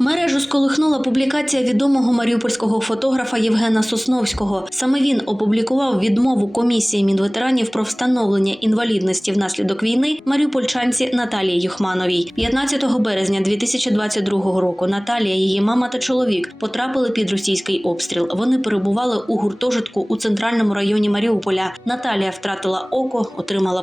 Мережу сколихнула публікація відомого маріупольського фотографа Євгена Сосновського. Саме він опублікував відмову комісії мінветеранів про встановлення інвалідності внаслідок війни маріупольчанці Наталії Юхмановій. 15 березня 2022 року Наталія, її мама та чоловік потрапили під російський обстріл. Вони перебували у гуртожитку у центральному районі Маріуполя. Наталія втратила око, отримала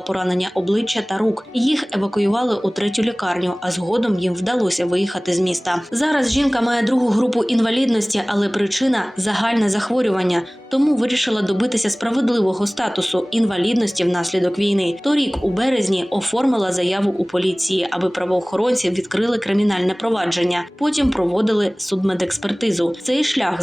поранення обличчя та рук. Їх евакуювали у третю лікарню, а згодом їм вдалося виїхати з міста. Зараз жінка має другу групу інвалідності, але причина загальне захворювання. Тому вирішила добитися справедливого статусу інвалідності внаслідок війни. Торік, у березні, оформила заяву у поліції, аби правоохоронці відкрили кримінальне провадження. Потім проводили судмедекспертизу. Цей шлях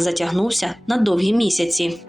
затягнувся на довгі місяці.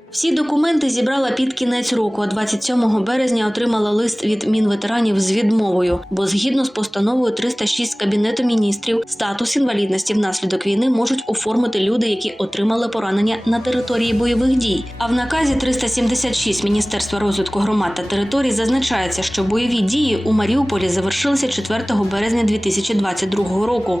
Всі документи зібрала під кінець року, а 27 березня отримала лист від мінветеранів з відмовою, бо згідно з постановою 306 Кабінету міністрів, статус інвалідності внаслідок війни можуть оформити люди, які отримали поранення на території бойових дій. А в наказі 376 Міністерства розвитку громад та територій зазначається, що бойові дії у Маріуполі завершилися 4 березня 2022 року,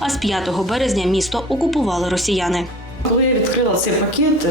а з 5 березня місто окупували росіяни. Коли я відкрила цей пакет,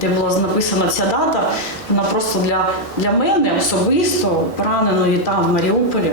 де була написана ця дата, вона просто для, для мене особисто пораненої там в Маріуполі.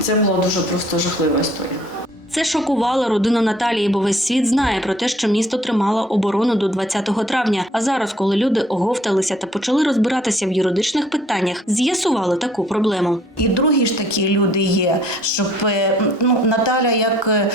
Це була дуже просто жахлива історія. Це шокувало родину Наталії, бо весь світ знає про те, що місто тримало оборону до 20 травня. А зараз, коли люди оговталися та почали розбиратися в юридичних питаннях, з'ясували таку проблему. І другі ж такі люди є, щоб е, ну, Наталя як е,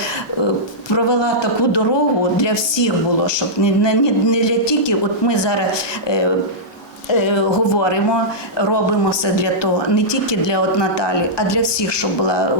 провела таку дорогу для всіх було, щоб не, не, не- не для тільки, от ми зараз. Е, е, Говоримо, робимо все для того, не тільки для от Наталі, а для всіх, щоб була е,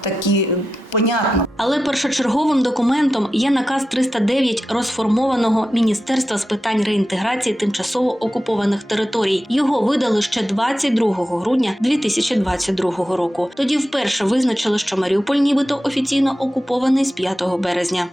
такі понятно. Але першочерговим документом є наказ 309 розформованого Міністерства з питань реінтеграції тимчасово окупованих територій. Його видали ще 22 грудня 2022 року. Тоді вперше визначили, що Маріуполь нібито офіційно окупований з 5 березня.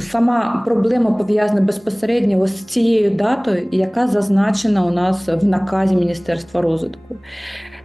Сама проблема пов'язана безпосередньо з цією датою, яка зазначена у нас в наказі Міністерства розвитку.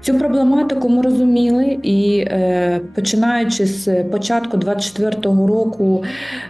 Цю проблематику ми розуміли, і е, починаючи з початку 24-го року,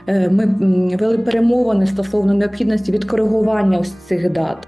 е, ми вели перемовини стосовно необхідності відкоригування ось цих дат.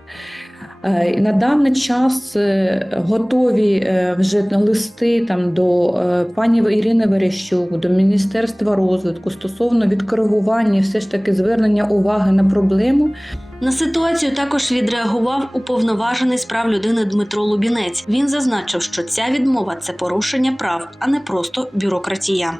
Е, На даний час е, готові е, вже листи там до пані Ірини Верещук, до Міністерства розвитку стосовно відкоригування, все ж таки звернення уваги на проблему. На ситуацію також відреагував уповноважений з прав людини Дмитро Лубінець. Він зазначив, що ця відмова це порушення прав, а не просто бюрократія.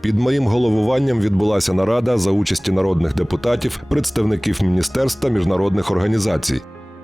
Під моїм головуванням відбулася нарада за участі народних депутатів, представників міністерств та міжнародних організацій.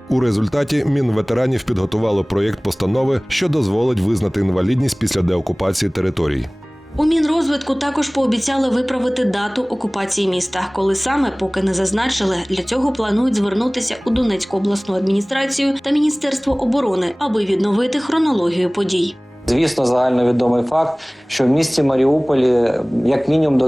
У результаті Мінветеранів підготувало проєкт постанови, що дозволить визнати інвалідність після деокупації територій. У Мінрозвитку також пообіцяли виправити дату окупації міста. Коли саме поки не зазначили, для цього планують звернутися у Донецьку обласну адміністрацію та Міністерство оборони, аби відновити хронологію подій. Звісно, загальновідомий факт, що в місті Маріуполі як мінімум до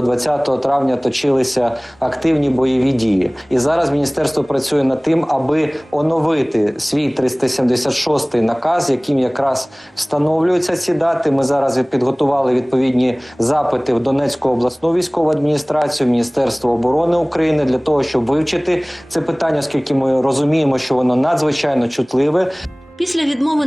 20 травня точилися активні бойові дії. І зараз міністерство працює над тим, аби оновити свій 376 наказ, яким якраз встановлюються ці дати. Ми зараз підготували відповідні запити в Донецьку обласну військову адміністрацію, Міністерство оборони України для того, щоб вивчити це питання, оскільки ми розуміємо, що воно надзвичайно чутливе. Після відмови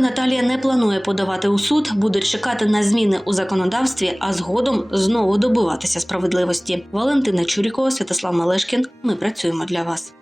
Наталія не планує подавати у суд, буде чекати на зміни у законодавстві, а згодом знову добиватися справедливості. Валентина Чурікова, Святослав Малешкін. Ми працюємо для вас.